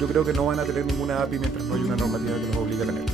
yo creo que no van a tener ninguna API mientras no haya una normativa que los obligue a tenerla.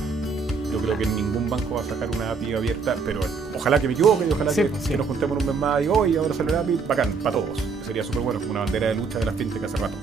Yo creo que ningún banco va a sacar una API abierta, pero ojalá que me equivoque y ojalá Sí, que, sí. que nos juntemos un mes más y hoy ahora sale la API, bacán, para todos. Sería súper bueno, como una bandera de lucha de las fintech hace rato.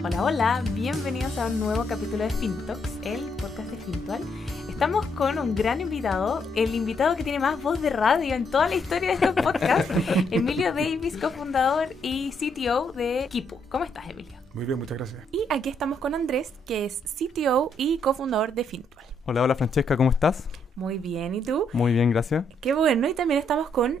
Hola, hola, bienvenidos a un nuevo capítulo de FinTalks, el podcast de Fintual. Estamos con un gran invitado, el invitado que tiene más voz de radio en toda la historia de estos podcasts, Emilio Davis, cofundador y CTO de Kipu. ¿Cómo estás, Emilio? Muy bien, muchas gracias. Y aquí estamos con Andrés, que es CTO y cofundador de Fintual. Hola, hola Francesca, ¿cómo estás? Muy bien, ¿y tú? Muy bien, gracias. Qué bueno, y también estamos con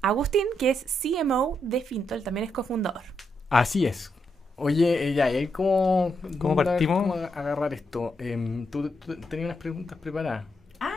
Agustín, que es CMO de Fintual, también es cofundador. Así es. Oye, ya, ¿y cómo, ¿Cómo partimos? ¿Cómo agarrar esto? Em, ¿tú, tú tenías unas preguntas preparadas?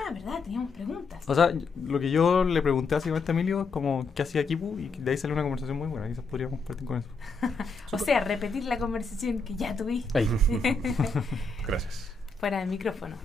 Ah, ¿verdad? Teníamos preguntas. O sea, lo que yo le pregunté básicamente a Emilio es como qué hacía Kipu y de ahí salió una conversación muy buena. Quizás podríamos partir con eso. O sea, repetir la conversación que ya tuviste. Ahí. Gracias. fuera de micrófono.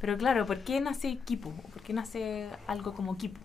Pero claro, ¿por qué nace Kipu? ¿Por qué nace algo como Kipu?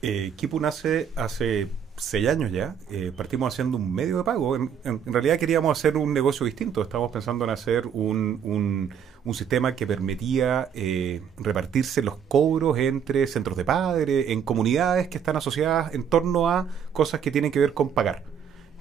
Eh, Kipu nace hace seis años ya. Eh, partimos haciendo un medio de pago. En, realidad queríamos hacer un negocio distinto. Estábamos pensando en hacer un, un- un sistema que permitía eh, repartirse los cobros entre centros de padres, en comunidades que están asociadas en torno a cosas que tienen que ver con pagar.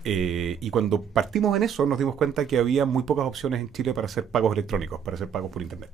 Eh, y cuando partimos en eso, nos dimos cuenta que había muy pocas opciones en Chile para hacer pagos electrónicos, para hacer pagos por Internet.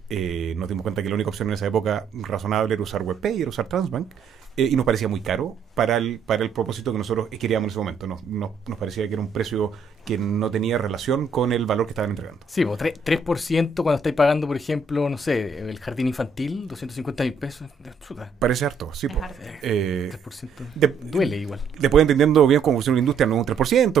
Eh, nos dimos cuenta que la única opción en esa época razonable era usar WebPay, era usar Transbank, eh, y nos parecía muy caro para el, para el propósito que nosotros queríamos en ese momento. Nos, nos, nos parecía que era un precio que no tenía relación con el valor que estaban entregando. Sí, pues, tre- 3% cuando estáis pagando, por ejemplo, no sé, el jardín infantil, 250 mil pesos. Chuta, Parece harto, sí. Es po. harto. Eh, 3%. de- Duele igual. Después entendiendo bien cómo funciona la industria, no un 3%,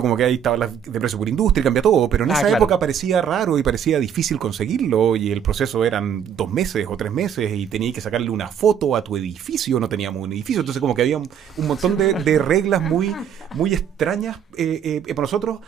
como que ahí estaba la de precio por industria y cambia todo, pero en Ah, esa claro. época parecía raro y parecía difícil conseguirlo y el proceso eran dos meses o tres meses y tenías que sacarle una foto a tu edificio, no teníamos un edificio, entonces como que había un, montón de, reglas muy, muy extrañas eh, eh, para nosotros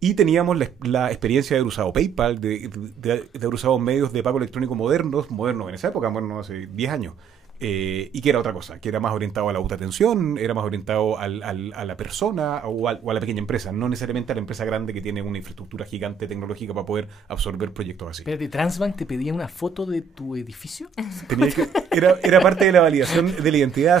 y teníamos la, la experiencia de haber usado PayPal, de, de- de haber usado medios de pago electrónico modernos, modernos en esa época, bueno, hace 10 años. Eh, y que era otra cosa, que era más orientado a la autoatención, era más orientado al- al- a la persona o, al- o a la pequeña empresa, no necesariamente a la empresa grande que tiene una infraestructura gigante tecnológica para poder absorber proyectos así. Espérate, ¿Transbank te pedía una foto de tu edificio? Tenía que- era, era parte de la validación de la identidad,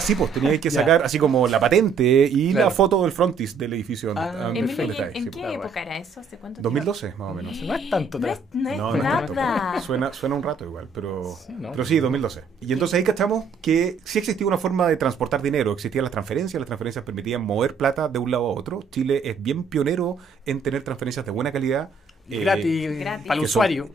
sí, pues tenía que Ya. sacar así como la patente y la foto del frontis del edificio. donde- Ah, donde Emilio, está, ¿y en, sí, en pues. qué bueno. época era eso? ¿Hace cuánto 2012, más o menos. No es tanto No es, atrás. no es No, no es tanto, nada. suena, suena un rato igual, pero Sí, ¿no? pero sí, 2012. Y entonces ahí cachamos que sí existía una forma de transportar dinero, existían las transferencias, las transferencias permitían mover plata de un lado a otro. Chile es bien pionero en tener transferencias de buena calidad. eh, gratis, gratis. para el que son- usuario.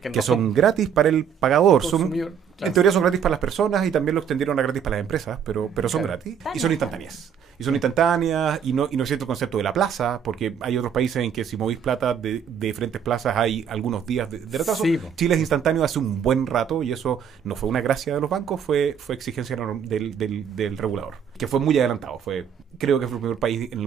que no son gratis para el pagador. Son, claro. En teoría son gratis para las personas y también lo extendieron a gratis para las empresas, pero, pero son Claro. gratis y son instantáneas. Y son instantáneas y no, y no existe el concepto de la plaza, porque hay otros países en que si movís plata de, de diferentes plazas hay algunos días de, de retraso. Sí. Chile es instantáneo hace un buen rato y eso no fue una gracia de los bancos, fue, fue exigencia del, del regulador, que fue muy adelantado. Fue, creo que fue el primer país en el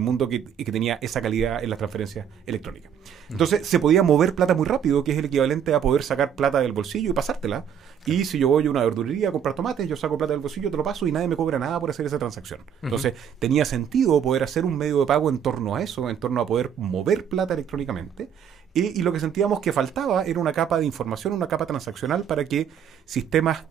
mundo que, que tenía esa calidad en las transferencias electrónicas. Entonces se podía mover plata muy rápido, que es el equivalente a poder sacar plata del bolsillo y pasártela. Y si yo voy a una verdulería a comprar tomates, yo saco plata del bolsillo, te lo paso y nadie me cobra nada por hacer esa transacción. Entonces tenía sentido poder hacer un medio de pago en torno a eso, en torno a poder mover plata electrónicamente. Y, y lo que sentíamos que faltaba era una capa de información, una capa transaccional para que sistemas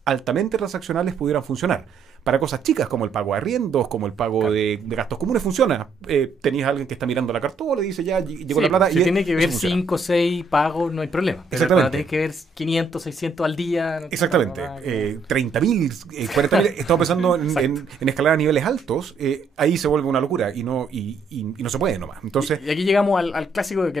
altamente transaccionales pudieran funcionar. Para cosas chicas como el pago de arriendos, como el pago Claro. de, de gastos comunes, funciona. Eh, tenías a alguien que está mirando la cartola, le dice ya, ll- llegó Sí, la plata. Si y tiene que ver funciona. 5 o 6 pagos, no hay problema. Pero Exactamente. tienes que ver 500, 600 al día. no- Exactamente. Eh, 30.000, eh, 40.000. Estamos pensando en, en- en escalar a niveles altos. eh, ahí se vuelve una locura y no, y, y- y no se puede nomás. Entonces, y, y aquí llegamos al, al clásico de que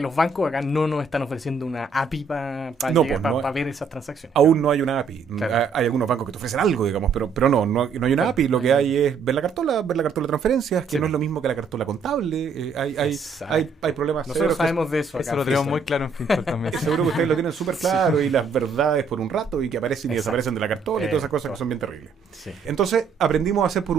los bancos acá no nos están ofreciendo una API para No, pues, no. ver esas transacciones. aún no hay una API. Claro. Hay algunos bancos que te ofrecen algo, digamos, pero, pero no, no, no hay una Claro. API. Lo que hay es ver la cartola, ver la cartola de transferencias, que Sí, no es lo mismo que la cartola contable. eh, hay, hay, hay, hay problemas. Nosotros sabemos de eso. Eso lo tenemos muy claro en Fintual también. Seguro que ustedes lo tienen súper claro y las verdades por un rato y que aparecen y Exacto. desaparecen de la cartola y todas esas cosas que son bien terribles. Sí. Entonces aprendimos a hacer por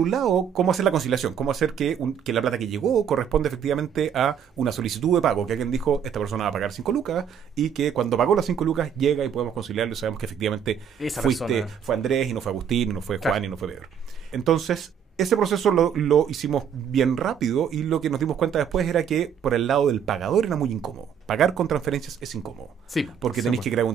un lado cómo hacer la conciliación, cómo hacer que, un- que la plata que llegó corresponde efectivamente a una solicitud de pago, que alguien dijo, esta persona va a pagar 5 lucas y que cuando pagó las 5 lucas llega y podemos conciliarlo y sabemos que efectivamente Esa fuiste, persona. fue Andrés y no fue Agustín, y no fue Juan Claro. y no fue Pedro. Entonces ese proceso lo, lo hicimos bien rápido y lo que nos dimos cuenta después era que por el lado del pagador era muy incómodo. Pagar con transferencias es incómodo. Sí, Porque sí, tenéis bueno. que crear un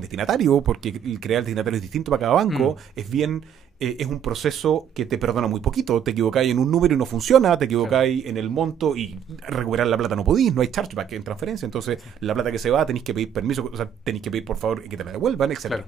destinatario, porque el crear el destinatario es distinto para cada banco. Mm. Es bien, eh, es un proceso que te perdona muy poquito. Te equivocáis en un número y no funciona, te equivocáis en el monto y recuperar la plata no podéis, no hay chargeback en transferencia. Entonces, la plata que se va tenéis que pedir permiso, o sea, tenéis que pedir por favor que te la devuelvan, etc. Claro.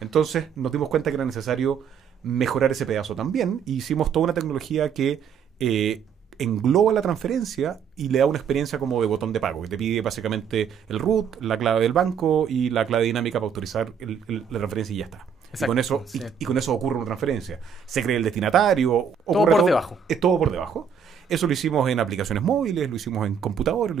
Entonces, nos dimos cuenta que era necesario mejorar ese pedazo también. Y hicimos toda una tecnología que eh, engloba la transferencia y le da una experiencia como de botón de pago, que te pide básicamente el root, la clave del banco y la clave dinámica para autorizar el- el- la transferencia y ya está. Y con, eso, sí. y, y con eso ocurre una transferencia. Se crea el destinatario. Todo por debajo. Es todo por debajo. Eso lo hicimos en aplicaciones móviles, lo hicimos en computadores, lo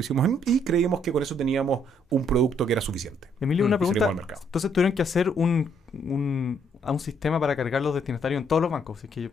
hicimos en... Y creímos que con eso teníamos un producto que era suficiente. Emilio, una Mm, y pregunta. al mercado. Entonces tuvieron que hacer un, un, a un sistema para cargar los destinatarios en todos los bancos. Es que yo-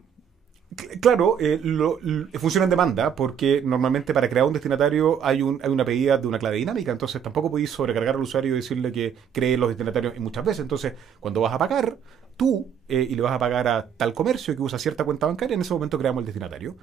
Claro, eh, lo- funciona en demanda porque normalmente para crear un destinatario hay, un, hay una pedida de una clave dinámica, entonces tampoco podéis sobrecargar al usuario y decirle que cree los destinatarios muchas veces. Entonces, cuando vas a pagar, tú, eh, y le vas a pagar a tal comercio que usa cierta cuenta bancaria, en ese momento creamos el destinatario.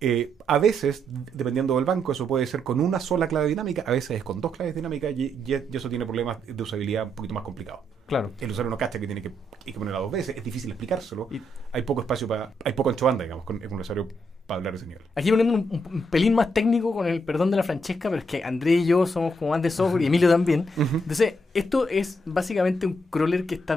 Eh, a veces, dependiendo del banco, eso puede ser con una sola clave dinámica, a veces es con dos claves dinámicas y, y- y eso tiene problemas de usabilidad un poquito más complicados. Claro. El usuario no cacha que tiene que, que ponerla dos veces, es difícil explicárselo. Y- hay poco espacio para, hay poco ancho banda, digamos, con, con un usuario para hablar de ese nivel. Aquí poniendo un, pelín más técnico con el perdón de la Francesca, pero es que André y yo somos como más de software y Emilio también. Entonces, esto es básicamente un crawler que está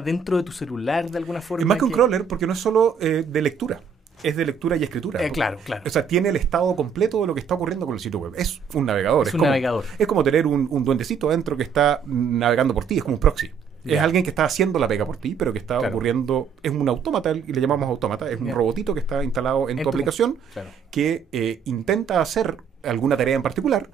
dentro de tu celular de alguna forma. Es más que un que- crawler porque no es solo eh, de lectura, es de lectura y escritura. Eh, claro, claro. O sea, tiene el estado completo de lo que está ocurriendo con el sitio web. Es un navegador. Es un como, navegador. Es como tener un, un duendecito adentro que está navegando por ti, es como un proxy. Es alguien que está haciendo la pega por ti, pero que está Claro. ocurriendo. Es un autómata, y le llamamos autómata. Es un robotito que está instalado en, En tu aplicación Claro. que eh, intenta hacer alguna tarea en particular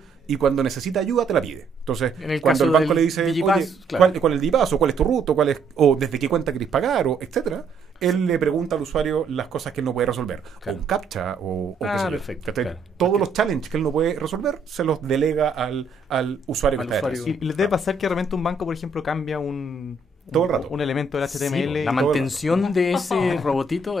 y cuando necesita ayuda te la pide. Entonces, En el cuando el banco le dice, Digipass, oye, claro. ¿cuál, cuál es el Digipass? o cuál es tu ruta, o, cuál es, o desde qué cuenta querés pagar, o etcétera, él le pregunta al usuario las cosas que él no puede resolver. Claro. O un captcha, o, o Ah, qué sé yo. perfecto, claro. Todos los challenges que él no puede resolver se los delega al, al usuario Al que está usuario. Y, les debe pasar que de repente un banco, por ejemplo, cambia un, Todo un, el rato. un elemento del HTML. la mantención de ese robotito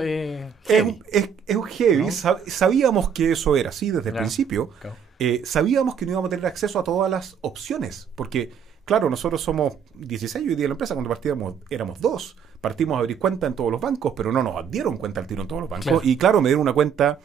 es. Es, heavy. un- es, es heavy. ¿No? Sab- sabíamos que eso era así desde el principio. Claro. Eh, sabíamos que no íbamos a tener acceso a todas las opciones. Porque, claro, nosotros somos 16 hoy día en la empresa. Cuando partíamos éramos dos. Partimos a abrir cuenta en todos los bancos, pero no nos dieron cuenta al tiro en todos los bancos. Claro. Y claro, me dieron una cuenta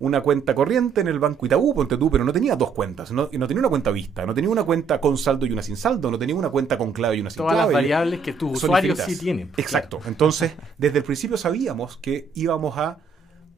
una cuenta corriente en el banco Itaú, ponte tú, pero no tenía dos cuentas, no, y no tenía una cuenta vista, no tenía una cuenta con saldo y una sin saldo, no tenía una cuenta con clave y una sin Todas las clave. variables que tus usuarios sí tienen. Exacto. Entonces, desde el principio sabíamos que íbamos a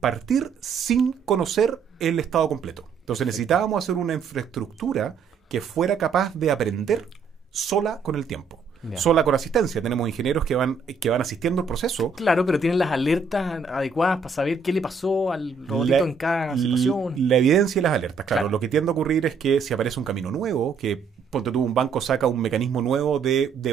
partir sin conocer el estado completo. Entonces necesitábamos hacer una infraestructura que fuera capaz de aprender sola con el tiempo. Sola con asistencia. Tenemos ingenieros que van, que van asistiendo el proceso. Claro, pero tienen las alertas adecuadas para saber qué le pasó al robotito La- en cada situación. La evidencia y las alertas, claro. Claro. Lo que tiende a ocurrir es que si aparece un camino nuevo, que ponte tú, un banco saca un mecanismo nuevo de, de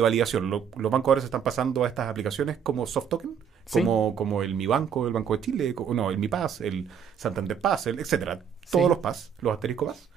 validación. Lo- los bancos ahora se están pasando a estas aplicaciones como soft token, Sí. como, como el Mi Banco, el Banco de Chile, no, el Mi Paz, el Santander Paz, el, etcétera. Todos Sí. los Paz, los asterisco Paz.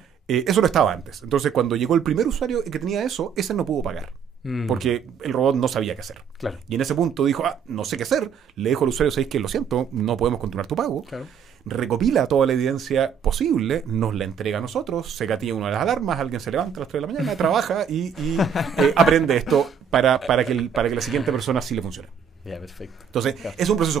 Eh, eso no estaba antes. Entonces, cuando llegó el primer usuario que tenía eso, ese no pudo pagar. Mm. Porque el robot no sabía qué hacer. Claro. Y en ese punto dijo, ah, no sé qué hacer. Le dijo al usuario, ¿sabéis que lo siento? No podemos continuar tu pago Claro. recopila toda la evidencia posible, nos la entrega a nosotros, se gatilla una de las alarmas, alguien se levanta a las 3 de la mañana, trabaja y, y, eh, aprende esto para, para, que el- para que la siguiente persona sí le funcione. Ya, perfecto. Entonces, Claro. es un proceso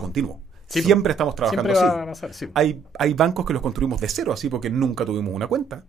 continuo. Sí, Siempre estamos trabajando Siempre así. sí. Hay, hay bancos que los construimos de cero así porque nunca tuvimos una cuenta.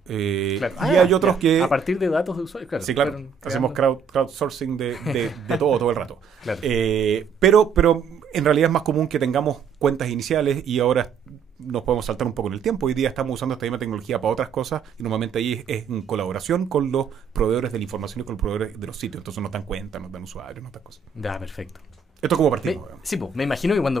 Eh, Claro. Y Ah, hay otros ya. que... A partir de datos de usuarios, claro. Sí, claro. Hacemos crowd, crowdsourcing de, de- de todo, todo el rato. Claro. Eh, pero, pero en realidad es más común que tengamos cuentas iniciales y ahora nos podemos saltar un poco en el tiempo. Hoy día estamos usando esta misma tecnología para otras cosas y normalmente ahí es, es en colaboración con los proveedores de la información y con los proveedores de los sitios. Entonces nos dan cuenta, nos dan usuarios, nos dan cosas. Ya, perfecto. Esto es como partimos. sí, pues, me imagino que cuando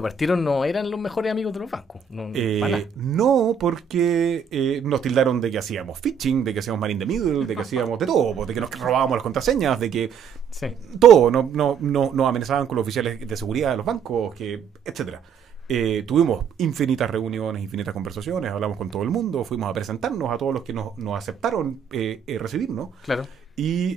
partieron no eran los mejores amigos de los bancos. No, Eh, no, porque eh, nos tildaron de que hacíamos phishing, de que hacíamos man in the middle, de que hacíamos de todo, de que nos robábamos las contraseñas, de que Sí. todo, no, no, no, nos amenazaban con los oficiales de seguridad de los bancos, que, etcétera. Eh, tuvimos infinitas reuniones, infinitas conversaciones, hablamos con todo el mundo, fuimos a presentarnos a todos los que nos, nos aceptaron eh, eh, recibirnos. Claro. Y,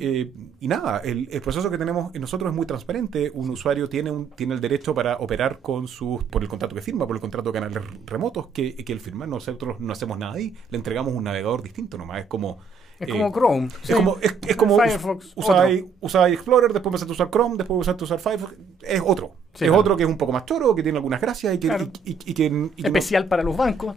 eh, y nada, el, el proceso que tenemos en nosotros es muy transparente. Un usuario tiene, un, tiene el derecho para operar con sus, por el contrato que firma, por el contrato de canales remotos que, que él firma. Nosotros no hacemos nada ahí, le entregamos un navegador distinto nomás. Es como... Es eh, como Chrome. es como, es, es como Firefox. usáis, Explorer, después empezaste a usar Chrome, después empezaste a usar Firefox. Es otro. Sí, es claro. otro que es un poco más choro, que tiene algunas gracias y que, Claro. y, y- y que, y que no- Especial para los bancos.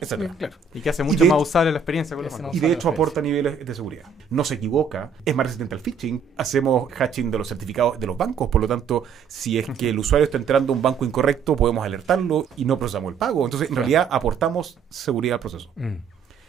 Etcétera. Claro. Y que hace mucho de más usable la experiencia con los bancos. y de hecho aporta niveles de seguridad. No se equivoca, es más resistente al phishing. Hacemos hatching de los certificados de los bancos, por lo tanto, si es que el usuario está entrando a un banco incorrecto, podemos alertarlo y no procesamos el pago. Entonces, en Claro. realidad, aportamos seguridad al proceso. Mm.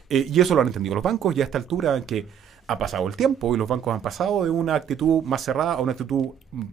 Eh, y eso lo han entendido los bancos ya a esta altura en que ha pasado el tiempo y los bancos han pasado de una actitud más cerrada a una actitud mm,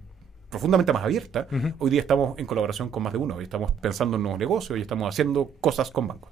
profundamente más abierta. Hoy día estamos en colaboración con más de uno y estamos pensando en nuevos negocios y estamos haciendo cosas con bancos.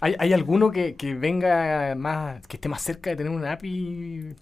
¿Hay, hay alguno que, que venga más, que esté más cerca de tener una API?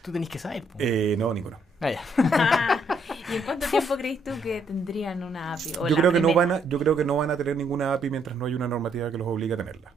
Tú tenés que saber. Eh, no, ninguno. Ah, ya. ¿Y en cuánto tiempo crees tú que tendrían una API? O Yo creo que no van a, yo creo que no van a tener ninguna API mientras no haya una normativa que los obligue a tenerla.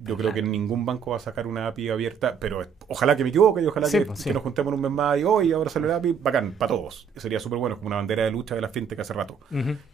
Yo creo que ningún banco va a sacar una API abierta, pero ojalá que me equivoque y ojalá Sí, que, pues, que sí. nos juntemos en un mes más y hoy ahora sale la API, bacán, para todos. Sería súper bueno, es como una bandera de lucha de la fintech hace rato.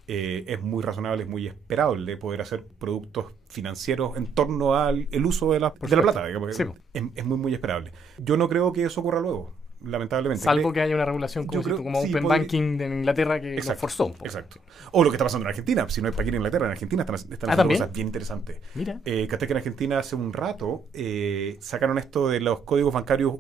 Eh, es muy razonable, es muy esperable poder hacer productos financieros en torno al el uso de la, de la plata. digamos que Sí, pues. es, es muy, muy esperable. Yo no creo que eso ocurra luego, lamentablemente. Salvo que haya una regulación como, si tú, como sí, Open podría- Banking de Inglaterra que lo Exacto, forzó. un poco. Exacto. O lo que está pasando en Argentina. Si no hay para ir en Inglaterra, en Argentina están, están haciendo ¿también? cosas bien interesantes. Mira. Eh, que en Argentina hace un rato eh, sacaron esto de los códigos bancarios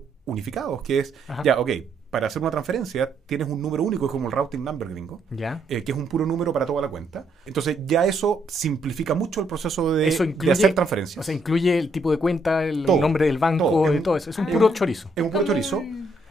unificados, que es, Ajá. ya, ok, para hacer una transferencia tienes un número único, es como el routing number gringo. Ya. eh, que es un puro número para toda la cuenta. Entonces ya eso simplifica mucho el proceso de, Eso de incluye, hacer transferencias. O sea, incluye el tipo de cuenta, el Todo, nombre del banco todo. y todo eso. Es un Ah. puro chorizo. es un puro chorizo.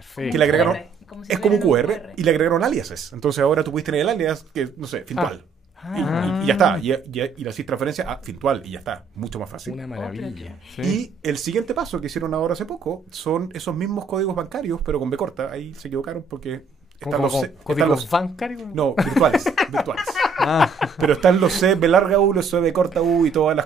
Perfecto. Que le agregaron- si Es como un QR, y le agregaron aliases. Entonces ahora tú puedes tener el alias que, no sé, Fintual. Y- Ah. y, ya está. Y, y, y le haces transferencia a Fintual y ya está. Mucho más fácil. Una Oh, maravilla. Sí. Y el siguiente paso que hicieron ahora hace poco son esos mismos códigos bancarios, pero con B corta. Ahí se equivocaron porque están ¿Cómo, los, cómo, C- están ¿Códigos los- bancarios? No, virtuales. virtuales. Ah, Pero están los C, B larga U, los C, B corta U y todas las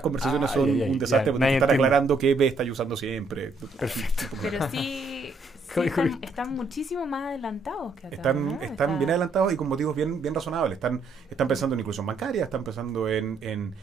conversaciones son un desastre porque están aclarando qué B está usando siempre. Perfecto. Pero sí, sí están, muchísimo más adelantados que acá. Están, ¿no? están Está- bien adelantados y con motivos bien, bien razonables. Están, están pensando en inclusión bancaria, están pensando en, en,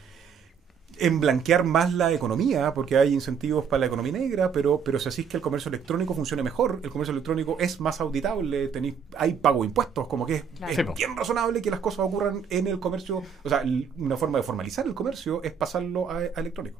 en blanquear más la economía, porque hay incentivos para la economía negra, pero, pero si así es que el comercio electrónico funcione mejor, el comercio electrónico es más auditable, tenéis, hay pago de impuestos, como que es, Claro. es Sí, po. bien razonable que las cosas ocurran en el comercio. O sea, una forma de formalizar el comercio es pasarlo a, a electrónico.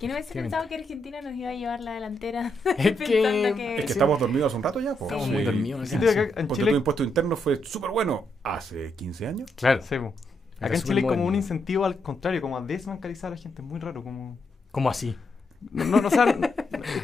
¿Quién hubiese pensado que Argentina nos iba a llevar la delantera? Es que-. Es que estamos dormidos hace un rato ya. po. Estamos Sí. muy dormidos. sí, acá, sí. acá en Porque Chile tu impuesto interno fue súper bueno hace 15 años. Claro. Sí. Era Acá en Chile hay como un incentivo al contrario, como a desbancarizar a la gente. Es muy raro, como... ¿Cómo así? No, no, o sea,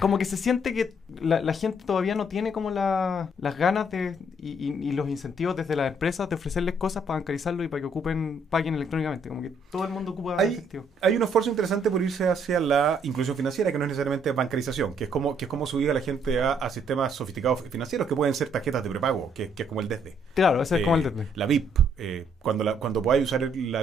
como que se siente que la, la gente todavía no tiene como la- las ganas de, y, y- y los incentivos desde las empresas de ofrecerles cosas para bancarizarlo y para que ocupen, paguen electrónicamente. Como que todo el mundo ocupa Hay- efectivo. Hay un esfuerzo interesante por irse hacia la inclusión financiera, que no es necesariamente bancarización, que es como, que es como subir a la gente a, a sistemas sofisticados financieros, que pueden ser tarjetas de prepago, que, que es como el DESDE. Claro, ese es como el Eh, de... La VIP. eh, cuando la, cuando podáis usar el- la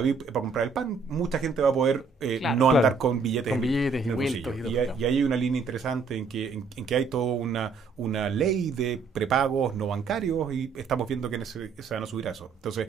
VIP para comprar el pan, mucha gente va a poder eh, Claro. no andar con billetes. Con billetes y y Y, y ahí hay una línea interesante en que, en, en que hay toda una, una ley de prepagos no bancarios y estamos viendo que ese- se van a subir a eso. Entonces,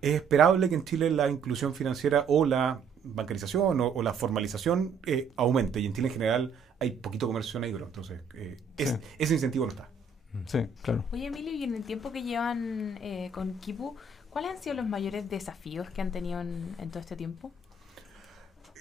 es esperable que en Chile la inclusión financiera o la bancarización o, o la formalización eh, aumente. Y en Chile en general hay poquito comercio negro. Entonces, eh, es- Sí. ese incentivo no está. Sí, claro. Oye, Emilio, y en el tiempo que llevan eh, con Kipu, ¿cuáles han sido los mayores desafíos que han tenido en, en todo este tiempo?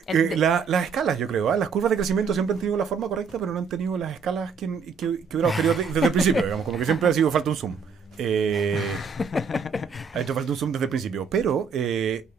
Eh, la- las escalas, yo creo. ¿ah? Las curvas de crecimiento siempre han tenido la forma correcta, pero no han tenido las escalas que, que, que hubiéramos querido de- desde el principio. Digamos, como que siempre ha sido falta un zoom. Eh, ha hecho falta un zoom desde el principio. Pero eh,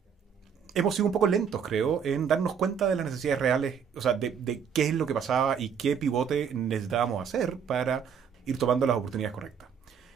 hemos sido un poco lentos, creo, en darnos cuenta de las necesidades reales, o sea, de, de qué es lo que pasaba y qué pivote necesitábamos hacer para ir tomando las oportunidades correctas.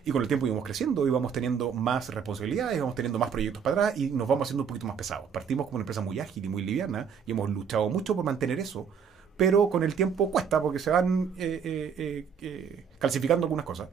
Y con el tiempo íbamos creciendo, íbamos teniendo más responsabilidades, íbamos teniendo más proyectos para atrás y nos vamos haciendo un poquito más pesados. Partimos como una empresa muy ágil y muy liviana y hemos luchado mucho por mantener eso, pero con el tiempo cuesta porque se van eh, eh, eh, calcificando algunas cosas.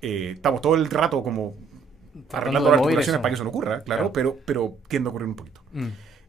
Estamos todo el rato como arreglando las articulaciones para que eso no ocurra, claro, Claro. pero, pero tiende a ocurrir un poquito. Mm.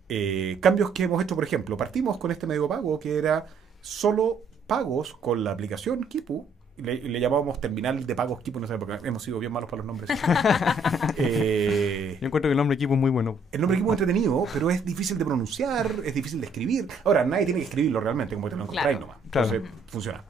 Eh, cambios que hemos hecho, por ejemplo, partimos con este medio de pago que era solo pagos con la aplicación Kipu. Le, le llamábamos terminal de pagos Kipu en esa época. Hemos sido bien malos para los nombres. Eh, Yo encuentro que el nombre equipo es muy bueno. el nombre Kipu es entretenido, pero es difícil de pronunciar, es difícil de escribir. Ahora, nadie tiene que escribirlo realmente, como te lo encontráis Claro. nomás. Claro. Entonces, funciona.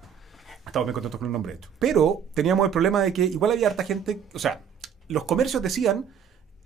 Estamos bien contentos con el nombre hecho. Pero teníamos el problema de que igual había harta gente, o sea, los comercios decían,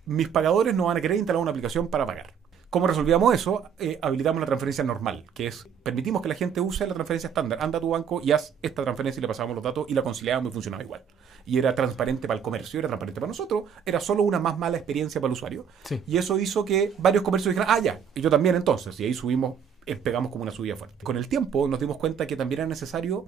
mis pagadores no van a querer instalar una aplicación para pagar. ¿Cómo resolvíamos eso? Eh, habilitamos la transferencia normal, que es, permitimos que la gente use la transferencia estándar. Anda a tu banco y haz esta transferencia y le pasábamos los datos y la conciliábamos y funcionaba igual. Y era transparente para el comercio, era transparente para nosotros, era solo una más mala experiencia para el usuario. Sí. Y eso hizo que varios comercios dijeran, ah, ya, y yo también entonces. Y ahí subimos, eh, pegamos como una subida fuerte. Con el tiempo nos dimos cuenta que también era necesario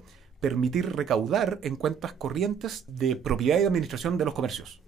permitir recaudar en cuentas corrientes de propiedad y administración de los comercios.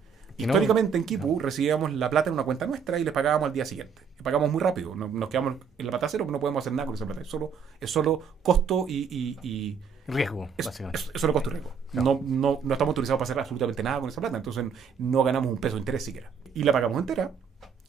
No- Históricamente en Kipu recibíamos la plata en una cuenta nuestra y les pagábamos al día siguiente. Y pagamos muy rápido. No- Nos quedamos en la plata cero, pero no podemos hacer nada con esa plata. Es solo, es solo costo y, y- y- Riesgo, es, básicamente. es- es solo costo y riesgo. No. No, no, estamos autorizados para hacer absolutamente nada con esa plata. Entonces no ganamos un peso de interés siquiera. Y la pagamos entera.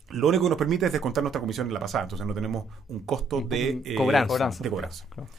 Lo único que nos permite es descontar nuestra comisión en la pasada. Entonces no tenemos un costo de eh. Cobranza. De cobranza. Claro.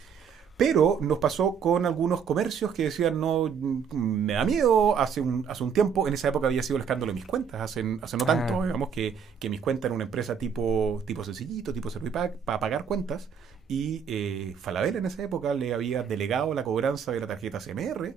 Pero nos pasó con algunos comercios que decían, no, mm, me da miedo. Hace un, hace un tiempo, en esa época había sido el escándalo de mis cuentas. Hace, hace no tanto, Ah. digamos, que, que mis cuentas eran una empresa tipo, tipo sencillito, tipo Servipack, para pagar cuentas. Y eh, Falabella en esa época le había delegado la cobranza de la tarjeta CMR.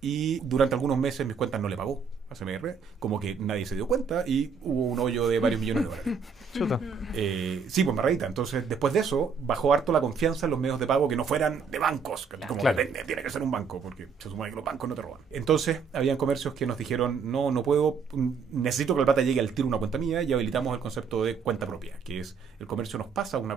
Y durante algunos meses mis cuentas no le pagó a CMR. Como que nadie se dio cuenta y hubo un hoyo de varios millones de dólares. Chuta. Eh, sí, pues marradita. Entonces, después de eso, bajó harto la confianza en los medios de pago que no fueran de bancos. que Como Claro. tiene que ser un banco, porque se supone que los bancos no te roban. Entonces, habían comercios que nos dijeron, no, no puedo, mm, necesito que la plata llegue al tiro a una cuenta mía y habilitamos el concepto de cuenta propia, que es el comercio nos pasa una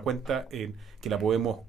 cuenta en que la podemos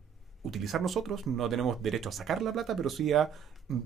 utilizar nosotros, no tenemos derecho a sacar la plata, pero sí a, a-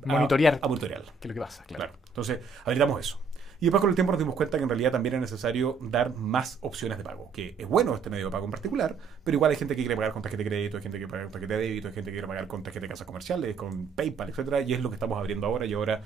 Monitorear. A, monitorear. ¿Qué es lo que pasa? Claro. Claro. Entonces, habilitamos eso. Y después con el tiempo nos dimos cuenta que en realidad también es necesario dar más opciones de pago, que es bueno este medio de pago en particular, pero igual hay gente que quiere pagar con tarjeta de crédito, hay gente que quiere pagar con tarjeta de débito, hay gente que quiere pagar con tarjeta de casas comerciales, con PayPal, etcétera, y es lo que estamos abriendo ahora y ahora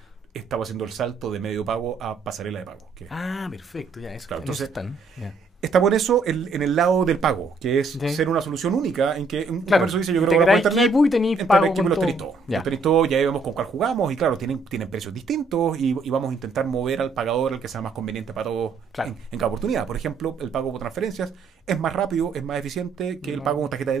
estamos haciendo el salto de medio pago a pasarela de pago. que- Ah, perfecto, ya, eso. Claro, entonces- están. Ya. Estamos en eso en, en el lado del pago, que es Sí. ser una solución única en que un Claro, comercio dice yo por integráis internet, Kipu y tenéis pago aquí con los tenéis todo. Ya. Los tenéis todo, ya vemos con cuál jugamos y claro, tienen, tienen precios distintos y, y vamos a intentar mover al pagador el que sea más conveniente para todos Claro. en, en cada oportunidad. Por ejemplo, el pago por transferencias es más rápido, es más eficiente que el pago con tarjeta de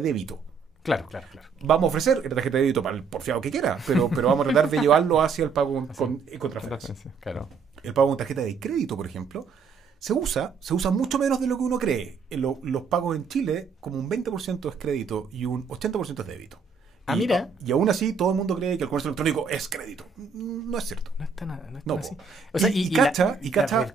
débito. Claro, claro, claro. Vamos a ofrecer la tarjeta de débito para el porfiado que quiera, pero, pero vamos a tratar de llevarlo hacia el pago con, con, con transferencias. Claro. El pago con tarjeta de crédito, por ejemplo, se usa, se usa mucho menos de lo que uno cree. Lo- los pagos en Chile, como un 20% es crédito y un 80% es débito. Ah, Y- mira. Y aún así todo el mundo cree que el comercio electrónico es crédito. No es cierto. No está nada, no está No, así. po. O sea, Y- y, y la- cacha- y cacha- la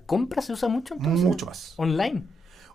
compra se usa mucho entonces? Mucho más. Online.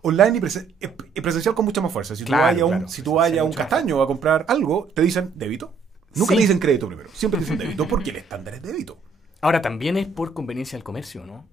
Online y, presen- eh, y presencial con mucha más fuerza. Si tú Claro, vayas a un, claro, si tú vayas a un más castaño a comprar algo, te dicen débito. Nunca Sí. le dicen crédito primero. Siempre te dicen débito porque el estándar es débito. Ahora también es por conveniencia del comercio, ¿no?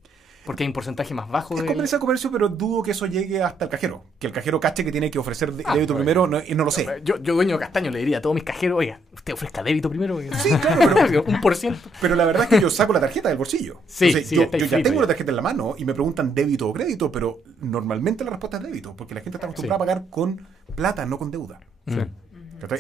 Porque hay un porcentaje más bajo Es conveniencia de comercio, pero dudo que eso llegue hasta el cajero. Que el cajero cache que tiene que ofrecer Ah, débito bueno. primero no, no lo sé. Yo, yo, dueño de Castaño, le diría a todos mis cajeros, oiga, usted ofrezca débito primero. Sí, claro, pero, un por ciento. pero la verdad es que yo saco la tarjeta del bolsillo. Sí, Entonces, sí, yo, ya tengo la tarjeta en la mano y me preguntan débito o crédito, pero normalmente la respuesta es débito, porque la gente está acostumbrada a pagar con plata, no con deuda. Sí. Mm.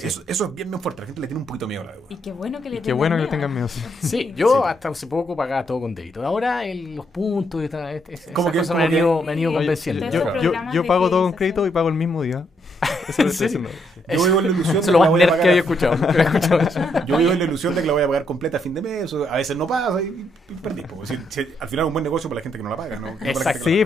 Eso, eso es bien, bien fuerte. La gente le tiene un poquito miedo a la deuda. Y qué bueno que le Y qué bueno que le tengan miedo. miedo. sí. Sí, yo Sí. hasta hace poco pagaba todo con débito. Ahora el- los puntos y esta- es- es- Como esas que- como me han ido, me han ido Oye, convenciendo. Yo- Yo, pago todo con crédito y pago el mismo día. Eso lo. Yo vivo en la ilusión de Eso es que lo la más voy a nerd que pagar- había escuchado. nunca había escuchado eso. Yo vivo en la ilusión de que la voy a pagar completa a fin de mes. o A veces no pasa y, y perdí. po. Si- si- al final es un buen negocio para la gente que no la paga. ¿no? No para la gente Exacto. Sí,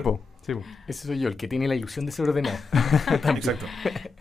po. Sí, po. Ese soy yo, el que tiene la ilusión de ser ordenado. Exacto.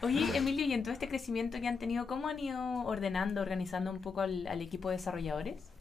Oye, Emilio, y en todo este crecimiento que han tenido, ¿cómo han ido ordenando, organizando un poco al, al equipo de desarrolladores?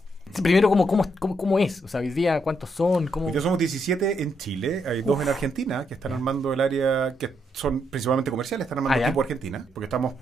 Primero, ¿cómo, cómo, cómo, cómo es? O sea, hoy día, ¿cuántos son? ¿Cómo? Día somos 17 en Chile, hay dos en Argentina que están armando el área, que son principalmente comerciales, están armando Ah, ya. equipo Argentina, porque estamos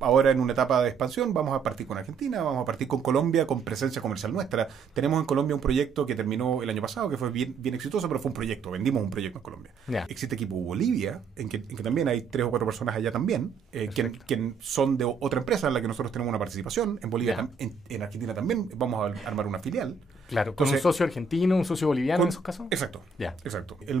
ahora en una etapa de expansión, vamos a partir con Argentina, vamos a partir con Colombia, con presencia comercial nuestra. Tenemos en Colombia un proyecto que terminó el año pasado, que fue bien, bien exitoso, pero fue un proyecto, vendimos un proyecto en Colombia. Existe equipo Bolivia, en que, en que también hay tres o cuatro personas allá también, eh, que, son de otra empresa en la que nosotros tenemos una participación. En Bolivia, en Argentina también vamos a armar una filial. Claro, con Entonces- un socio argentino, un socio boliviano Con- en esos casos. Exacto. Ya. Exacto. El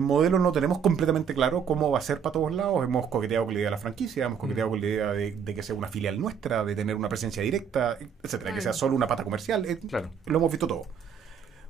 modelo no tenemos completamente claro cómo va a ser para todos lados. Hemos coqueteado con la idea de la franquicia, hemos coqueteado con la idea de, de que sea una filial nuestra, de tener una presencia directa, etcétera, que sea solo una pata comercial. Eh, Claro. Lo hemos visto todo.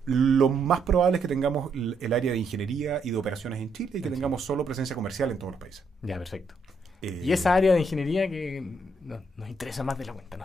Lo más probable es que tengamos el el área de ingeniería y de operaciones en Chile y que tengamos solo presencia comercial en todos los países. Ya, perfecto. Eh, Y esa área de ingeniería que no- nos interesa más de la cuenta.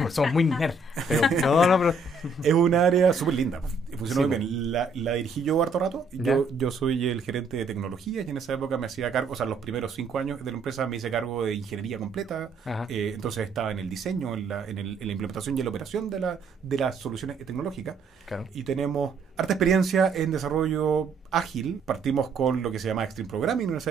Nos, somos muy nerd. Pero, No, no, pero. Es un área súper linda. Funcionó Sí, muy bien. La, la dirigí yo harto rato. Yo, yo soy el gerente de tecnología y en esa época me hacía cargo, o sea, los primeros cinco años de la empresa me hice cargo de ingeniería completa. Eh, entonces estaba en el diseño, en la, en, el- en la implementación y en la operación de, la, de las soluciones tecnológicas. claro. Y tenemos harta experiencia en desarrollo ágil. Partimos con lo que se llama Extreme Programming en esa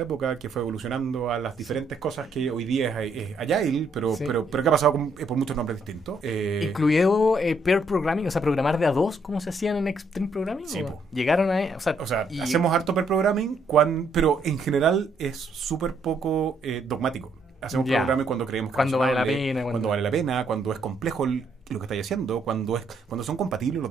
época, que fue evolucionando a las diferentes cosas que hoy día es, es Agile, pero, Sí. pero, pero que ha pasado con- eh, por muchos nombres distintos. Eh, Incluido eh, pair programming, o sea, programar de a dos, como se hacían en Extreme Programming. Sí, ¿O. Llegaron a. O sea, O sea, y- hacemos harto per programming, pero en general es súper poco eh, dogmático. Hacemos programming cuando creemos que Cuando vale la pena, Cuando, cuando- vale la pena, cuando es complejo el- lo que estáis haciendo, cuando es cuando son compatibles los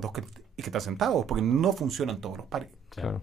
dos que, y que están sentados, porque no funcionan todos los pares. Claro.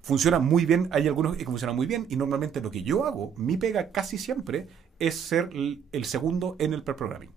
Funciona muy bien, hay algunos que funcionan muy bien, y normalmente lo que yo hago, mi pega casi siempre, es ser el, el segundo en el per programming. Ya.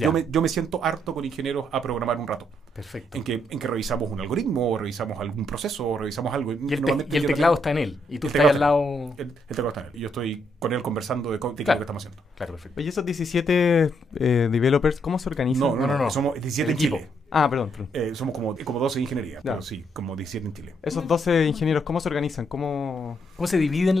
Yo me, yo me siento harto con ingenieros a programar un rato Perfecto. en que, en que revisamos un algoritmo, o revisamos algún proceso, o revisamos algo. Y el, te- y teclado también- está en él. Y tú estás al lado. El, el teclado está en él. Y yo estoy con él conversando de, de qué es Claro. lo que estamos haciendo. Claro, perfecto. Oye, esos 17 eh, developers, ¿cómo se organizan? No, no, no, no, no. Somos 17 en. Chile. Ah, perdón, perdón. Eh, somos como, como 12 en ingeniería. Ya. Pero sí, como 17 en Chile. Esos 12 ingenieros, ¿cómo se organizan? ¿Cómo...? ¿Cómo se dividen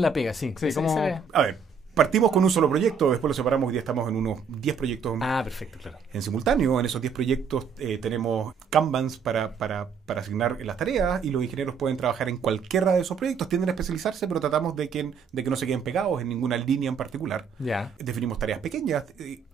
la pega? Sí. Sí, ¿cómo- A ver, partimos con un solo proyecto, después lo separamos. Hoy día estamos en unos 10 proyectos Ah, perfecto, claro. en simultáneo. En esos 10 proyectos eh, tenemos Kanbans para, para, para asignar las tareas y los ingenieros pueden trabajar en cualquiera de esos proyectos. Tienden a especializarse, pero tratamos de que, de que no se queden pegados en ninguna línea en particular. Ya. Definimos tareas pequeñas, eh,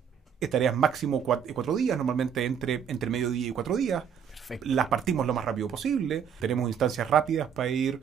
tareas máximo cua- cuatro días, normalmente entre, entre mediodía y cuatro días. Perfecto. Las partimos lo más rápido posible. Tenemos instancias rápidas para ir.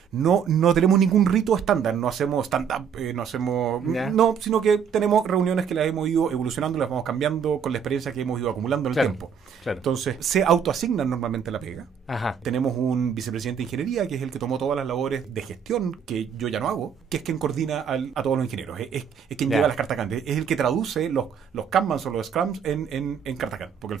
No, no tenemos ningún rito estándar, no hacemos stand-up, eh, no hacemos... No, sino que tenemos reuniones que las hemos ido evolucionando, las vamos cambiando con la experiencia que hemos ido acumulando en el tiempo. Claro. Entonces, se autoasignan normalmente la pega. Ajá. Tenemos un vicepresidente de ingeniería, que es el que tomó todas las labores de gestión, que yo ya no hago, que es quien coordina al- a todos los ingenieros. Es, es- es quien Ya. lleva las cartas Gantt. Es el que traduce los, los Kanbans o los Scrums en, en, en carta Gantt. Porque al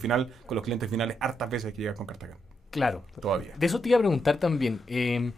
final, con los clientes finales, hartas veces hay que llegar con carta Gantt. Claro. Todavía. De eso te iba a preguntar también. eh,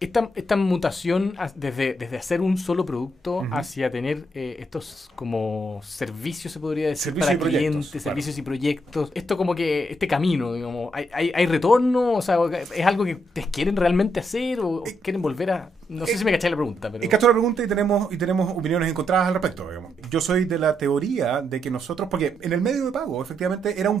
esta, esta mutación desde, desde hacer un solo producto Ujú. hacia tener eh, estos como servicios, se podría decir, Servicios para clientes, claro. servicios y proyectos. Esto como que, este camino, digamos, ¿hay, hay, hay retorno? O sea, ¿es algo que ustedes quieren realmente hacer o, o Eh, quieren volver a...? No sé eh, si me cacháis la pregunta, pero... La pregunta y tenemos, y tenemos opiniones encontradas al respecto. Digamos. Yo soy de la teoría de que nosotros, porque en el medio de pago, efectivamente, era un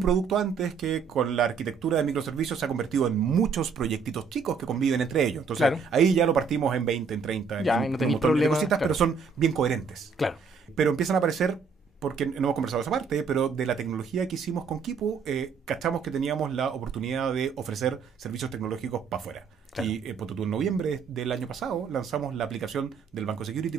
producto antes que con la arquitectura de microservicios se ha convertido en muchos proyectitos chicos que conviven entre ellos. Entonces, Claro. ahí ya lo partimos en 20, en 30, en Ya, no tenéis montón de problema, cositas, claro. pero son bien coherentes. Claro. Pero empiezan a aparecer, porque no hemos conversado esa parte, pero de la tecnología que hicimos con Kipu, eh, cachamos que teníamos la oportunidad de ofrecer servicios tecnológicos para afuera. Claro. Y eh, en noviembre del año pasado lanzamos la aplicación del Banco Security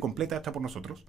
completa hecha por nosotros,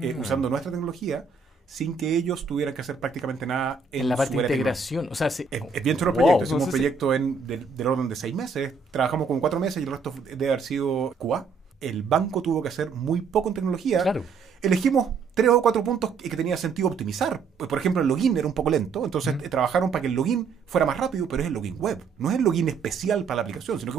eh, Ah. usando nuestra tecnología, sin que ellos tuvieran que hacer prácticamente nada en, En la parte de integración. O sea, se- Es, es bien chulo el Wow. proyecto. Hicimos un si- proyecto en, del, del orden de seis meses. Trabajamos con cuatro meses y el resto debe haber sido QA. El banco tuvo que hacer muy poco en tecnología. Claro. Elegimos tres o cuatro puntos que que tenía sentido optimizar. Pues, Por ejemplo, el login era un poco lento, entonces trabajaron para que el login fuera más rápido, pero es el login web. No es el login especial para la aplicación, sino que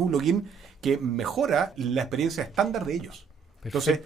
es un login que mejora la experiencia estándar de ellos. Entonces,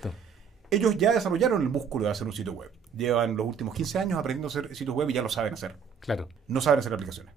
ellos ya desarrollaron el músculo de hacer un sitio web. Llevan los últimos 15 años aprendiendo a hacer sitios web y ya lo saben hacer. Claro. No saben hacer aplicaciones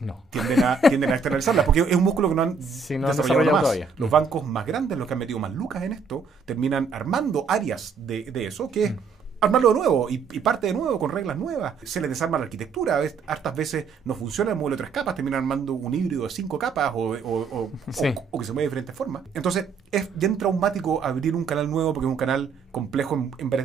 No. tienden a, tienden a externalizarlas, porque es un músculo que no han Sí, no han desarrollado más. todavía. Los bancos más grandes, los que han metido más lucas en esto, terminan armando áreas de, de eso, que es Mm. armarlo de nuevo y, y parte de nuevo con reglas nuevas. Se les desarma la arquitectura, a veces- hartas veces no funciona el modelo de tres capas, terminan armando un híbrido de cinco capas o, o- o- Sí. o- o que se mueve de diferentes formas. Entonces, es bien traumático abrir un canal nuevo porque es un canal complejo en, en varias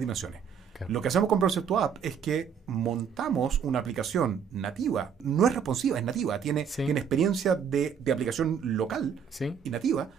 dimensiones. Claro. Lo que hacemos con Project to App es que montamos una aplicación nativa. No es responsiva, es nativa. Tiene, Sí. tiene experiencia de, de aplicación local Sí. y nativa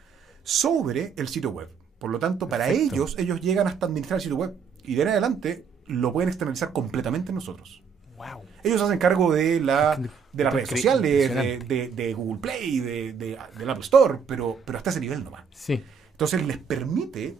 sobre el sitio web. Por lo tanto, para Perfecto. ellos, ellos llegan hasta administrar el sitio web. Y de ahí en adelante lo pueden externalizar completamente en nosotros. Wow. Ellos hacen cargo de la de las redes sociales, de, de- de Google Play, de, de, del Apple Store, pero, pero hasta ese nivel nomás. Sí. Entonces les permite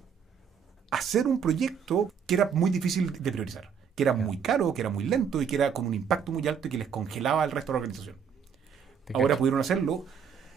hacer un proyecto que era muy difícil de priorizar, que era muy caro, que era muy lento y que era con un impacto muy alto y que les congelaba al resto de la organización. Ahora cacho. pudieron hacerlo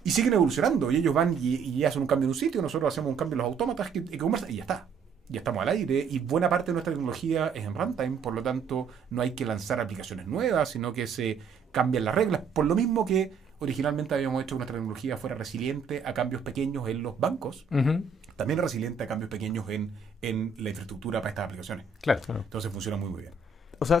y siguen evolucionando. Y ellos van y, y hacen un cambio en un sitio, nosotros hacemos un cambio en los autómatas que, que conversan, y ya está. Ya estamos al aire y buena parte de nuestra tecnología es en runtime, por lo tanto no hay que lanzar aplicaciones nuevas, sino que se cambian las reglas. Por lo mismo que originalmente habíamos hecho que nuestra tecnología fuera resiliente a cambios pequeños en los bancos, Ujú. También es resiliente a cambios pequeños en, en la infraestructura para estas aplicaciones. Claro. claro. Entonces funciona muy, muy bien. O sea,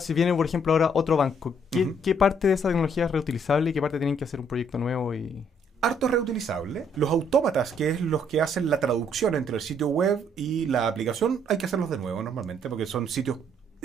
si viene, por ejemplo, ahora otro banco, ¿qué, parte de esa tecnología es reutilizable y qué parte tienen que hacer un proyecto nuevo? y Harto reutilizable. Los autómatas, que es los que hacen la traducción entre el sitio web y la aplicación, hay que hacerlos de nuevo normalmente, porque son sitios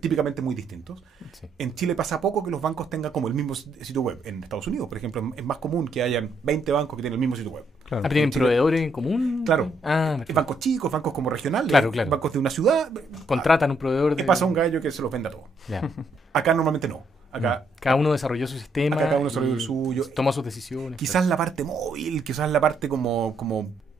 típicamente muy distintos. Sí. En Chile pasa poco que los bancos tengan como el mismo sitio web. En Estados Unidos, por ejemplo, es más común que hayan 20 bancos que tienen el mismo sitio web. Claro. Ah, ¿Tienen Chile- proveedores en común? Claro. Ah, Eh. Bancos chicos, bancos como regionales, Claro, claro. bancos de una ciudad. Contratan un proveedor de... Y pasa un gallo que se los venda todo. Ya. Acá normalmente no. Acá, Cada uno desarrolló su sistema. acá cada uno y desarrolla el suyo. Toma sus decisiones. Quizás la parte móvil, quizás la parte como, como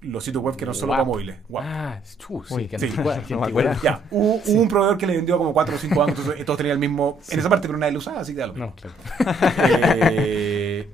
los sitios web que no son solo para móviles. Guap. Ah, chu, sí, No acuerdo. Ya, hubo, hubo un proveedor que le vendió como 4 o 5 años, entonces todos tenían el mismo. En esa parte, pero nadie lo usaba, así que da lo mismo. No, claro. Eh,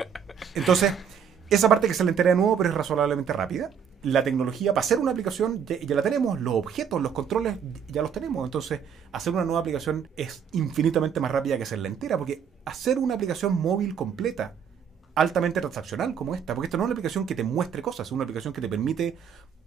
entonces, esa parte que se le entera de nuevo, pero es razonablemente rápida. La tecnología para hacer una aplicación ya, ya la tenemos, los objetos, los controles ya los tenemos. Entonces, hacer una nueva aplicación es infinitamente más rápida que hacerla entera, porque hacer una aplicación móvil completa, altamente transaccional como esta, porque esta no es una aplicación que te muestre cosas, es una aplicación que te permite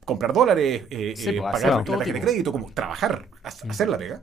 comprar dólares, eh, Sí, eh, pues, pagar la tarjeta de crédito, como trabajar, Mm. hacer la pega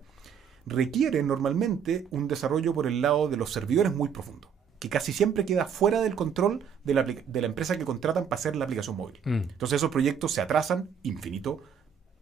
requiere normalmente un desarrollo por el lado de los servidores muy profundo, que casi siempre queda fuera del control de la, de la empresa que contratan para hacer la aplicación móvil. Mm. Entonces esos proyectos se atrasan infinito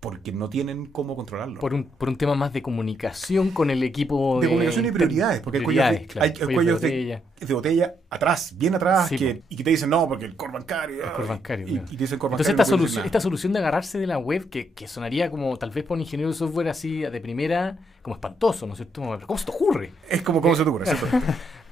porque no tienen cómo controlarlo. Por un, por un tema más de comunicación con el equipo de comunicación y prioridades, porque hay cuellos, de, claro, hay cuellos cuellos de de, botella. de botella atrás, bien atrás, Sí, que, y que te dicen no, porque el core bancario. El core bancario, y, claro. y te dicen core Entonces esta, no solución, esta solución de agarrarse de la web, que, que sonaría como tal vez para un ingeniero de software así de primera, como espantoso, ¿no es cierto? ¿Cómo se te ocurre? Es como cómo se te ocurre, ¿cierto?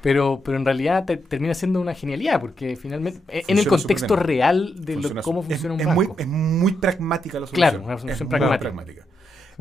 Pero, pero en realidad te- termina siendo una genialidad, porque finalmente, eh, en el contexto real de lo- cómo funciona es, un es banco. muy, es muy pragmática la solución. Claro, una solución es muy pragmática.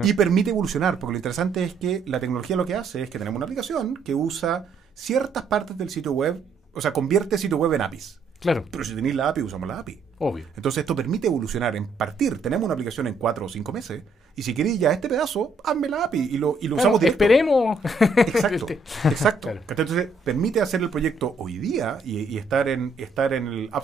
Y permite evolucionar, porque lo interesante es que la tecnología lo que hace es que tenemos una aplicación que usa ciertas partes del sitio web, o sea, convierte sitio web en APIs. Claro, Pero si tenéis la API, usamos la API. Obvio. Entonces esto permite evolucionar en partir. Tenemos una aplicación en cuatro o cinco meses y si queréis ya este pedazo, hazme la API y lo, y lo Claro, usamos directo. esperemos. Exacto, Este- exacto. Claro. Entonces permite hacer el proyecto hoy día y, y estar en estar en el App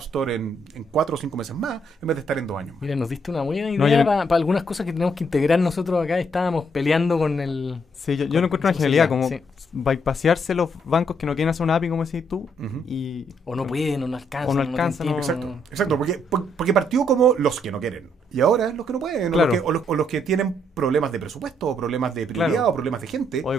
Store en, en cuatro o cinco meses más en vez de estar en dos años más. Mira, nos diste una buena No, idea para no- algunas cosas que tenemos que integrar nosotros acá. Estábamos peleando con el... Sí, yo, yo lo encuentro una genialidad, como sí. bypasearse los bancos que no quieren hacer una API, como decís tú, y... O no pueden, o no alcanzan. O no alcanzan, no- Exacto, exacto, porque, por- porque partió como los que no quieren. Y ahora es los que no pueden, Claro. o, los que, o los- o los que tienen problemas de presupuesto, o problemas de prioridad, Claro. o problemas de gente, O de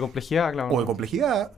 complejidad, claro. o de complejidad.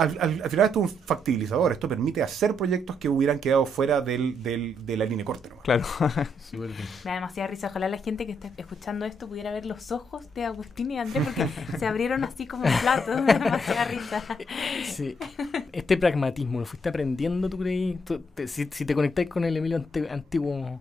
Al, al- al final esto es un factibilizador, esto permite hacer proyectos que hubieran quedado fuera del, del- de la línea corta. nomás. Claro. Me da demasiada risa. Ojalá la gente que está escuchando esto pudiera ver los ojos de Agustín y Andrés porque se abrieron así como platos. Me da demasiada risa. Sí. Este pragmatismo, ¿lo fuiste aprendiendo, tú creí? Tú- te- si, si te conectáis con el Emilio ante- antiguo,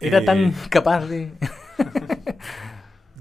¿era Eh, tan capaz de...?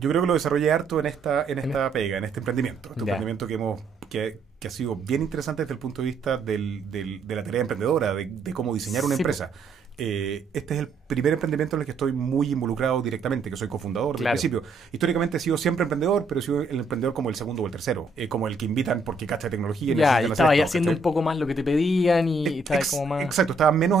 Yo creo que lo desarrollé harto en esta, en En esta pega, en este emprendimiento. Este Ya. emprendimiento que hemos que, que ha sido bien interesante desde el punto de vista del- del- de la tarea emprendedora, de, de cómo diseñar una Sí, empresa. Eh, este es el primer emprendimiento en el que estoy muy involucrado directamente, que soy cofundador desde Claro. el principio. Históricamente he sido siempre emprendedor, pero he sido el emprendedor como el segundo o el tercero, eh, como el que invitan porque cacha tecnología. y ya, y estaba ya haciendo un poco más lo que te pedían y Ex- estaba como más... Exacto, estaba menos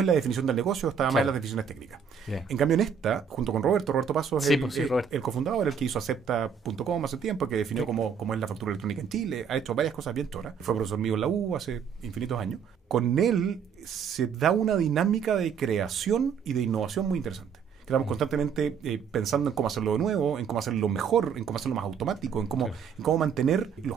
en la definición del negocio, estaba más en las definiciones técnicas. Ya. En cambio, en esta, junto con Roberto, Roberto Paso es Sí, el, pues sí, el- Roberto. el cofundador, el que hizo acepta.com hace tiempo, que definió Sí. cómo, cómo es la factura electrónica en Chile, ha hecho varias cosas bien choras. Fue profesor mío en la U hace infinitos años. Con él se da una dinámica de creación y de innovación muy interesante. Estamos constantemente eh, pensando en cómo hacerlo de nuevo, en cómo hacerlo mejor, en cómo hacerlo más automático, en cómo, en cómo mantener los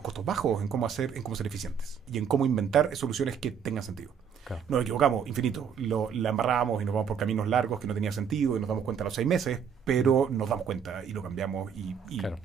costos bajos, en cómo hacer, en cómo ser eficientes y en cómo inventar soluciones que tengan sentido. Claro. Nos equivocamos, infinito. Lo, la embarramos y nos vamos por caminos largos que no tenía sentido y nos damos cuenta a los seis meses, pero nos damos cuenta y lo cambiamos y, y, Claro.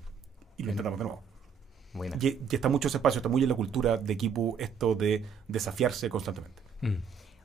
y lo intentamos de nuevo. Buena. Y, y está mucho ese espacio, está muy en la cultura de equipo esto de desafiarse constantemente. Mm.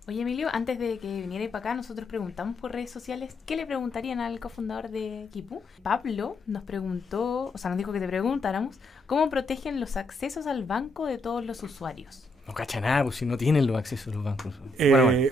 Oye, Emilio, antes de que viniera para acá, nosotros preguntamos por redes sociales qué le preguntarían al cofundador de Kipu. Pablo nos preguntó, o sea, nos dijo que te preguntáramos, ¿cómo protegen los accesos al banco de todos los usuarios? No cacha nada, pues si no tienen los accesos a los bancos. Eh, Bueno, bueno.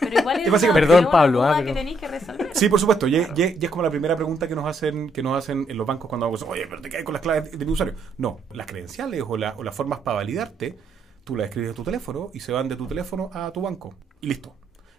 Pero igual es una, Perdón, Pablo, ah, que tenéis que resolver. Sí, por supuesto. Y, es- y es- y es como la primera pregunta que nos hacen que nos hacen en los bancos cuando hago eso. Oye, pero te caes con las claves de, de mi usuario. No, las credenciales o, la- o las formas para validarte, tú las escribes a tu teléfono y se van de tu teléfono a tu banco. Y listo.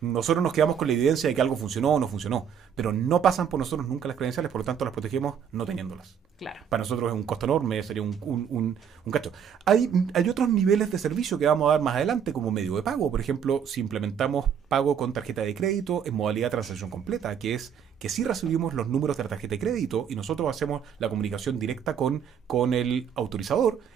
Nosotros nos quedamos con la evidencia de que algo funcionó o no funcionó, pero no pasan por nosotros nunca las credenciales, por lo tanto las protegemos no teniéndolas. Claro. Para nosotros es un costo enorme, sería un, un, un- un cacho. Hay, hay otros niveles de servicio que vamos a dar más adelante como medio de pago. Por ejemplo, si implementamos pago con tarjeta de crédito en modalidad transacción completa, que es que sí recibimos los números de la tarjeta de crédito y nosotros hacemos la comunicación directa con, con el autorizador,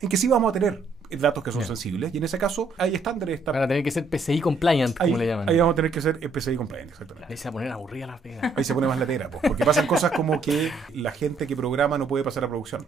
en que sí vamos a tener datos que son sensibles. Y en ese caso hay estándares. está- Van a tener que ser PCI compliant, ahí, como le llaman. ahí vamos a tener que ser PCI compliant, exactamente. Ahí se va a poner aburrida la pega. Ahí se pone más latera, pues, porque pasan cosas como que la gente que programa no puede pasar a producción.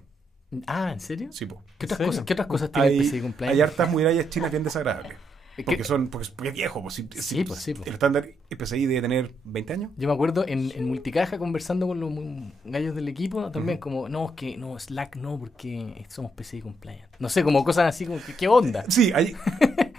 Ah, ¿en serio? Sí, pues. ¿Qué otras serio? cosas, ¿qué otras cosas tiene el PCI compliant? hay hartas murallas chinas bien desagradables. Porque que- son porque, porque es viejo. Pues, si- Sí, si- pues, sí, pues. El estándar PCI debe tener 20 años. Yo me acuerdo en, en multicaja conversando con los gallos del equipo también, como, no, es que no, Slack no, porque somos PCI compliant. No sé, como cosas así, como, ¿qué onda? Sí, hay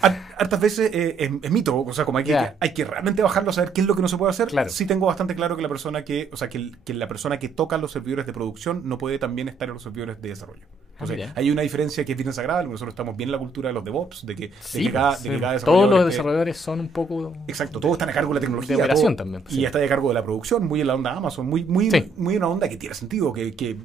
hartas veces eh, es, es mito. O sea, como hay que, hay que realmente bajarlo a saber qué es lo que no se puede hacer. Claro. Sí tengo bastante claro que la persona que, o sea, que, que la persona que toca los servidores de producción no puede también estar en los servidores de desarrollo. Ah, O sea, hay una diferencia que es bien desagradable. Nosotros estamos bien en la cultura de los DevOps, de que, de Sí, que cada, pues, de que cada Todos desarrollador los desarrolladores son un poco... Exacto, todos están a cargo de la tecnología. De operación todo- también, pues, Y sí. está a cargo de la producción, muy en la onda Amazon, muy, muy, muy una onda que tiene sentido, que, que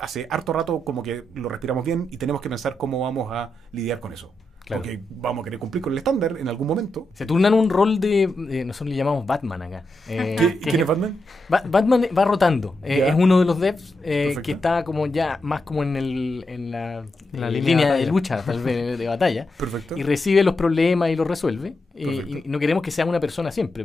hace harto rato como que lo respiramos bien y tenemos que pensar cómo vamos a lidiar con eso. Claro. Porque vamos a querer cumplir con el estándar en algún momento. Se turnan un rol de... eh, nosotros le llamamos Batman acá. Eh, ¿Qué- que ¿Quién es Batman? Ba- Batman va rotando. Eh, es uno de los devs eh, que está como ya más como en, el, en la, La línea línea, de lucha, tal vez, de batalla. Perfecto. Y recibe los problemas y los resuelve. Eh, y no queremos que sea una persona siempre,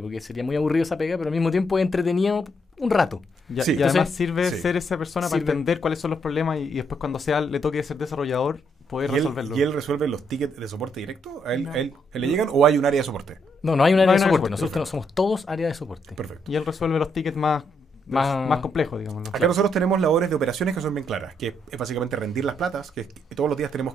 porque sería muy aburrido esa pega, pero al mismo tiempo es entretenido un rato. Y, Sí, y además entonces- sirve sí. ser esa persona Sirve. para entender cuáles son los problemas y, y después cuando sea le toque ser desarrollador, poder ¿Y él, resolverlo. y él resuelve los tickets de soporte directo? ¿A él, No. a él- a él le llegan o hay un área de soporte? No, no hay un área No hay de de soporte. soporte, Nosotros somos todos área de soporte. Perfecto. Y él resuelve los tickets más, Más- más, complejos, digamos. Acá nosotros tenemos labores de operaciones que son bien claras, que es básicamente rendir las platas, que, es que todos los días tenemos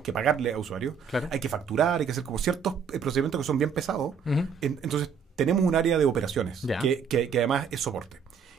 que pagarle a usuarios, Claro. hay que facturar, hay que hacer como ciertos eh, procedimientos que son bien pesados. En- entonces tenemos un área de operaciones, Ya. que, que- que además es soporte.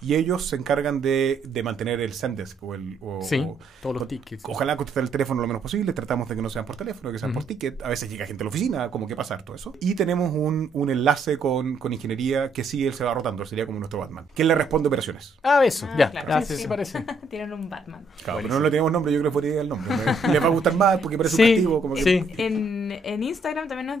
Y ellos se encargan de, de mantener el Zendesk o el... o- Sí, o- todos los tickets. Ojalá contestar el teléfono lo menos posible, tratamos de que no sean por teléfono, que sean por ticket. A veces llega gente a la oficina, como que pasa todo eso. Y tenemos un, un enlace con, con ingeniería que sí él se va rotando, sería como nuestro Batman. Que le responde operaciones. Ah, eso, Ah, ya. claro. Ah, sí, sí, sí, parece. Tienen un Batman. Claro, pero no le tenemos nombre, yo creo que podría ir el nombre. Les va a gustar más porque parece Sí, un castigo. Como que- sí. En, en Instagram también nos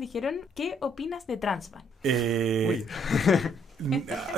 dijeron, ¿qué opinas de Transbank? Eh,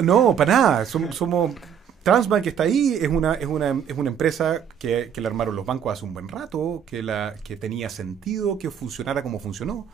no, para nada. Som- Somos, Transbank está ahí es una, es una, es una empresa que, que armaron los bancos hace un buen rato, que, la, que tenía sentido que funcionara como funcionó.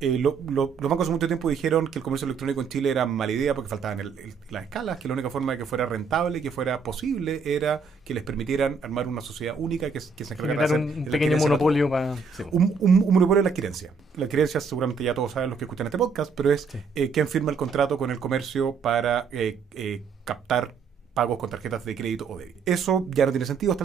Eh, lo- lo- los bancos hace mucho tiempo dijeron que el comercio electrónico en Chile era mala idea porque faltaban el- el- las escalas, que la única forma de que fuera rentable, que fuera posible, era que les permitieran armar una sociedad única que, que se encargara de hacer un, pequeño monopolio para... un, un- un monopolio de la adquirencia. La adquirencia, seguramente ya todos saben los que escuchan este podcast, pero es Sí. eh, quién firma el contrato con el comercio para eh, eh, captar pagos con tarjetas de crédito o débito. Eso ya no tiene sentido a esta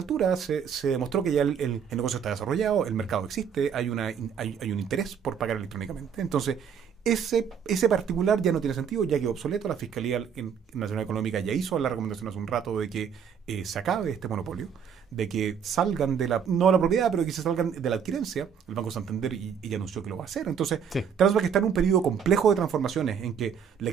altura. Se, se demostró que ya el, el- el negocio está desarrollado, el mercado existe, hay, una, hay, hay un interés por pagar electrónicamente. Entonces, ese, ese particular ya no tiene sentido, ya quedó obsoleto. La Fiscalía Nacional Económica ya hizo la recomendación hace un rato de que eh, se acabe este monopolio, de que salgan de la, no de la propiedad, pero que se salgan de la adquirencia. El Banco Santander y, y anunció que lo va a hacer. Entonces, Sí. Transbank está en un periodo complejo de transformaciones en que le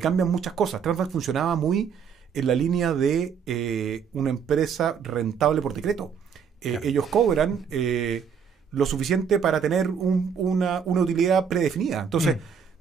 cambian muchas cosas. Transbank funcionaba muy en la línea de eh, una empresa rentable por decreto. Eh, Claro. Ellos cobran eh, lo suficiente para tener un- una, una utilidad predefinida. Entonces,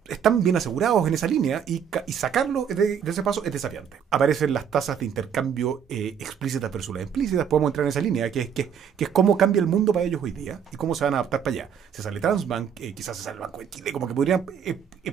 están bien asegurados en esa línea y, ca- y sacarlo de, de ese paso es desafiante. Aparecen las tasas de intercambio eh, explícitas versus las implícitas. Podemos entrar en esa línea, que es, que, que es cómo cambia el mundo para ellos hoy día y cómo se van a adaptar para allá. Se sale Transbank, eh, quizás se sale el Banco de Chile, como que podrían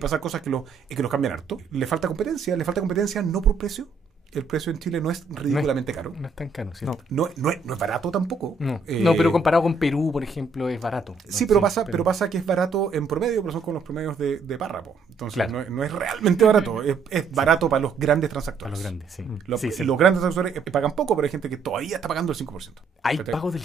pasar cosas que, lo, que los cambian harto. Le falta competencia, le falta competencia no por precio, el precio en Chile no es ridículamente caro. No es tan caro, ¿cierto? No, no, es, no es barato tampoco. No. Eh, No, pero comparado con Perú, por ejemplo, es barato. Sí, pero pasa, pero pasa que es barato en promedio, pero son con los promedios de, de párrafo. Entonces Claro. no, es- no es realmente barato, es, es barato para los grandes transactores. Para los grandes, sí. Los, Sí, sí. los grandes transactores eh, pagan poco, pero hay gente que todavía está pagando el 5%. ¿Hay ¿Cachai? pagos del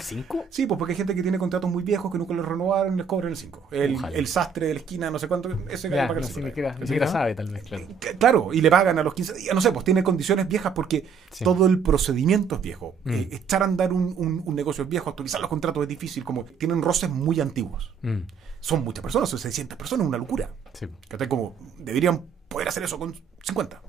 5? Sí, pues porque hay gente que tiene contratos muy viejos que nunca los renovaron y les cobran el 5. El, Ojalá. el sastre de la esquina, no sé cuánto, ese Ya, paga el ni 5. siquiera, ni ¿Sí, siquiera sabe, tal vez, claro. Que- Claro, y le pagan a los 15 días, no sé, pues tiene condiciones viejas porque Sí. todo el procedimiento es viejo. Mm. Eh, echar a andar un, un- un negocio es viejo, actualizar los contratos es difícil, como tienen roces muy antiguos. Mm, Son muchas personas, son 600 personas, una locura. sí. Como deberían poder hacer eso con 50.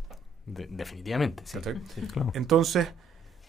de- definitivamente. Sí. ¿cachai? Sí. Claro. Entonces,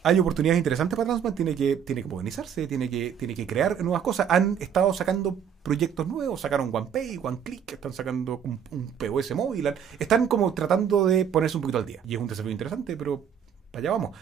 hay oportunidades interesantes para Transman, tiene que, tiene que modernizarse, tiene que, tiene que crear nuevas cosas. Han estado sacando proyectos nuevos, sacaron OnePay, OneClick, están sacando un, un POS móvil, están como tratando de ponerse un poquito al día. Y es un desafío interesante, pero allá vamos.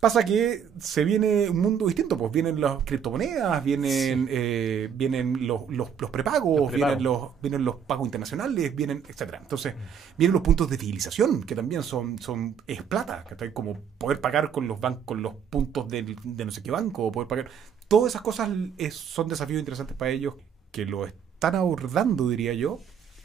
Pasa que se viene un mundo distinto, pues vienen las criptomonedas, vienen, eh, vienen los, los, los prepagos, Los prepagos. vienen los, vienen los pagos internacionales, vienen, etcétera. Entonces, vienen los puntos de fidelización, que también son, son es plata, ¿cachai? como poder pagar con los bancos, con los puntos del- de, no sé qué banco, o poder pagar. Todas esas cosas es- son desafíos interesantes para ellos que lo están abordando, diría yo.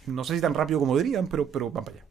No sé si tan rápido como dirían, pero, pero van para allá.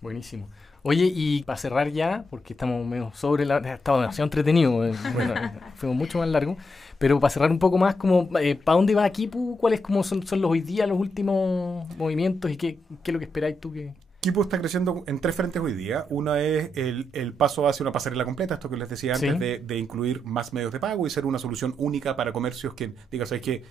Buenísimo. Oye, y para cerrar ya, porque estamos medio sobre la... Ha estado demasiado entretenido, eh, bueno, fuimos mucho más largo, pero para cerrar un poco más, como eh, ¿para dónde va Kipu? ¿Cuáles como son, son los hoy día los últimos movimientos y qué, qué es lo que esperáis tú que...? Kipu está creciendo en tres frentes hoy día. Una es el, el paso hacia una pasarela completa, esto que les decía antes, Sí. de, de incluir más medios de pago y ser una solución única para comercios que digan, ¿sabes qué?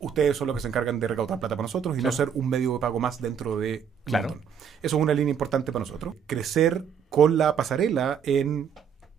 Ustedes son los que se encargan de recaudar plata para nosotros y no ser un medio de pago más dentro de Claro. Eso es una línea importante para nosotros. Crecer con la pasarela en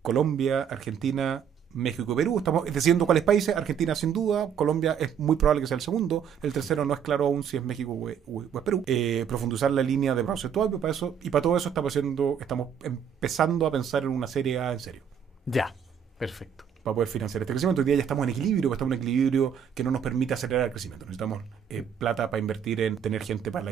Colombia, Argentina, México y Perú. Estamos diciendo cuáles países. Argentina sin duda. Colombia es muy probable que sea el segundo. El tercero no es claro aún si es México o es, o es Perú. Eh, profundizar la línea de browser Twilio para eso. Y para todo eso estamos haciendo, estamos empezando a pensar en una serie A en serio. Ya, perfecto. Para poder financiar este crecimiento. Hoy día ya estamos en equilibrio, pero estamos en un equilibrio que no nos permite acelerar el crecimiento. Necesitamos eh, plata para invertir en tener gente para la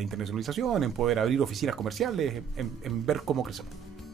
internacionalización, en poder abrir oficinas comerciales, en, en ver cómo crecemos.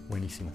Buenísimo.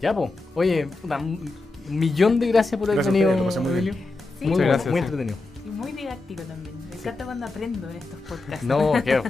Ya, po. Oye, un millón de gracias por haber venido, ustedes, lo pasé muy bien. Emilio. Sí, Muy, bueno, gracias, muy sí. entretenido. y muy didáctico también. Me encanta cuando aprendo en estos podcasts. No, que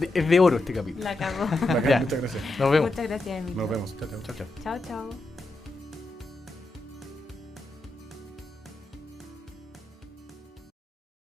de- es de oro este capítulo. La Ya. Muchas gracias. Nos vemos. Muchas gracias, Emilio. Nos vemos. Chao, chao. Chao, chao.